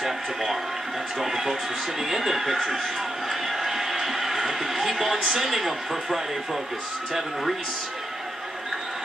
UTEP tomorrow. that's to all the folks for sending in their pictures. We can keep on sending them for Friday Focus. Tevin Reese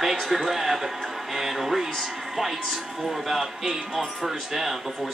makes the grab, and Reese fights for about eight on first down before